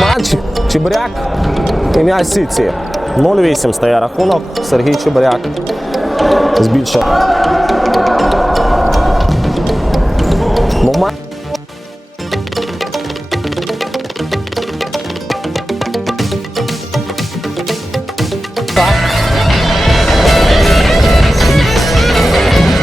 матч Чебуряк ім'я Сіці. 0-8 стає рахунок. Сергій Чебряк. збільшив. Момент.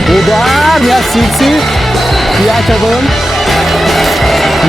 Удар, м'ясіці. 5-1.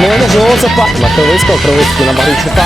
Ну і можливо запах на на Баричука.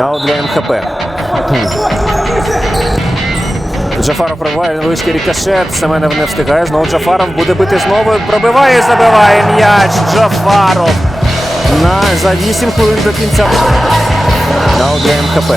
Аут для МХП. Джафаров пробиває невеличкий рікошет. Семенов не встигає. Знову Джафаров буде бити знову. Пробиває і забиває м'яч. Джафаров. На, за 8 хвилин до кінця. Аут для МХП.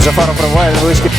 Джафаров пробиває невеличкий.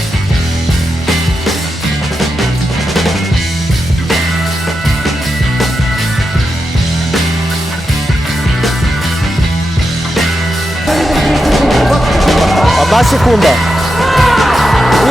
Одна секунда.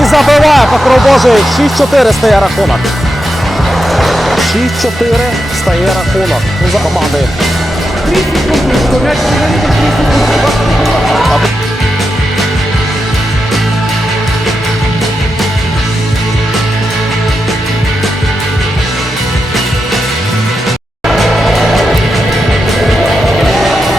І забиває Покров Божий. 6-4 стає рахунок. 6-4 стає рахунок. За командою.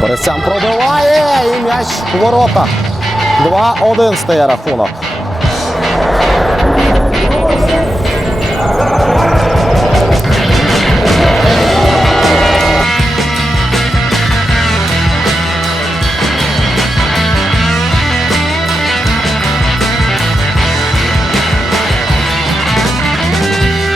Борисян пробиває і м'яч у ворота. 2-1 стає рахунок.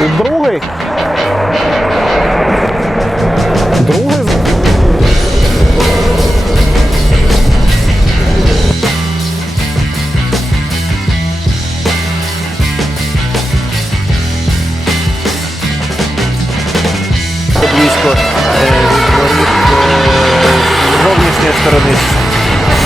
І з зовнішньої сторони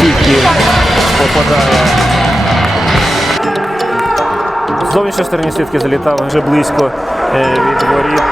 сітки попадає. З зовнішньої сторони сітки залітав вже близько е, від воріт.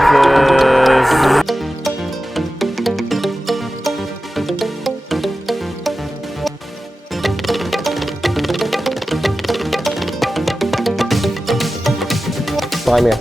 е.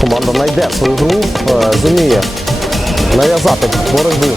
Команда знайде свою гру, е, зуміє нав'язати боротьбу.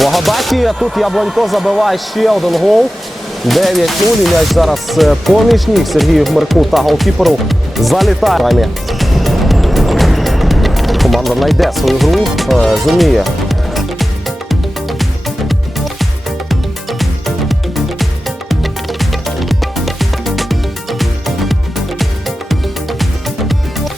Благодаті, тут Яблонько забиває ще один гол. 9-0. І м'яч зараз е, поміж ніг Сергію Гмирку та голкіперу залітає. Команда знайде свою гру, е, зуміє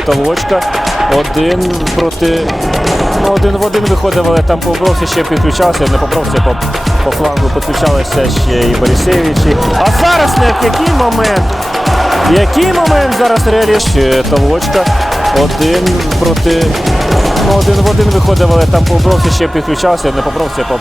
Е, Толочка один проти. Ну, один в один виходив, але там Побровся ще підключався, не Побровся, по, по флангу підключалися ще і Борисевич. і- А зараз як, який момент? Який момент зараз реалізує Толочка? Один проти. Ну, один в один виходив, але там Побровся ще підключався, не Побровся, по,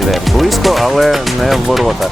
йде близько, але не в ворота.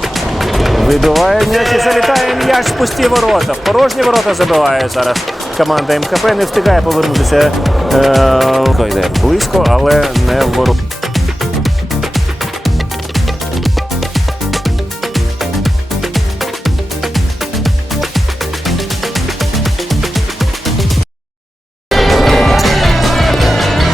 Вибиває м'яч і залітає м'яч в пусті ворота. Порожні ворота забиває зараз команда МКП. Не встигає повернутися. Е, йде близько, але не в ворота.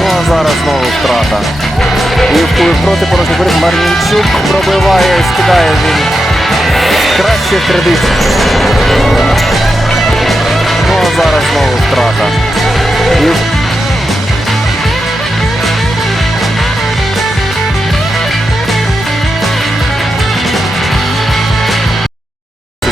Ну зараз знову втрата і Лівкою проти порожній берег Марнінчук пробиває, і скидає він краще традицій. Ну а зараз знову втрата. Лів...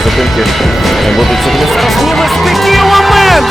Зупинки будуть такий момент!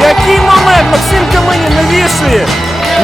Який момент Максим Каменін навішує!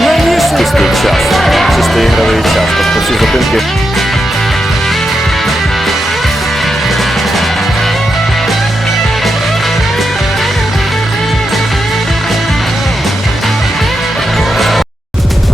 Навішує! Пустий час. Ігровий час. Тобто всі зупинки.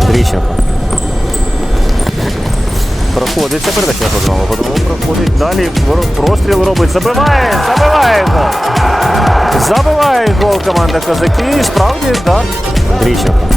Дріченко. Проходить, це передача Годунова. Годунов проходить. Далі простріл робить. Забиває, забиває гол. Забиває гол команда Козаки. І Справді, так. Дріченко. Проходить,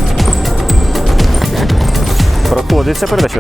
це передача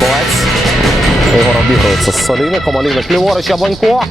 Болець. Ігор обігрується з Соліником. Олійник ліворуч, Яблонько.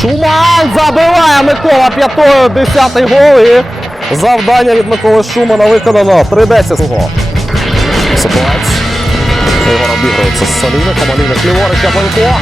Шуман забиває Микола п'ятою, десятий гол. І завдання від Миколи Шумана виконано. 3-10 свого. Соболець. Ігор обігрується з Соліником. Олійник ліворуч, Яблонько.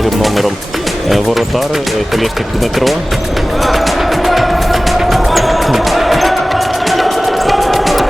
22 номером е, воротар е, Колєснік Дмитро.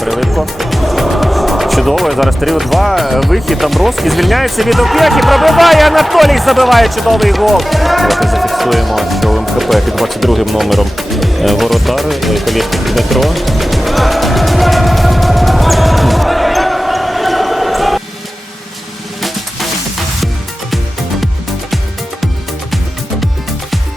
Приливко. Чудово, зараз 3-2. е, Вихід Амбровський звільняється від оп'яки, пробиває Анатолій, забиває чудовий гол. Давайте зафіксуємо, що в МКП під 22 номером воротар Колєснік Дмитро.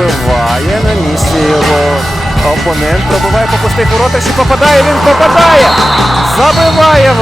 Пробиває на місці його опонент. Пробиває по пустих воротах. Чи попадає? Він попадає! Забиває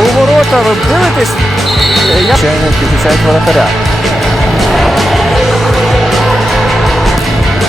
у ворота. Ви дивитесь? Я ще не підключають воротаря.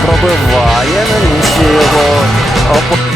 Пробиває на місці його опонент.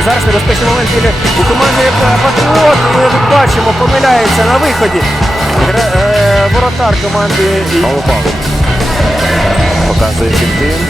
І зараз небезпечний момент біля у команди е, Патріот. І ми бачимо, помиляється на виході. Гра, е, воротар команди Павло Павло Показує фінтин.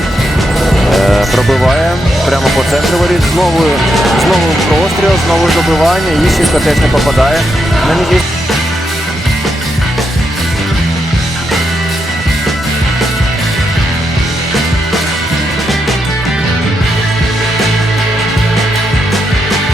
Е, пробиває прямо по центру воріт. Знову, знову простріл, знову добивання. Іщенко теж не попадає. На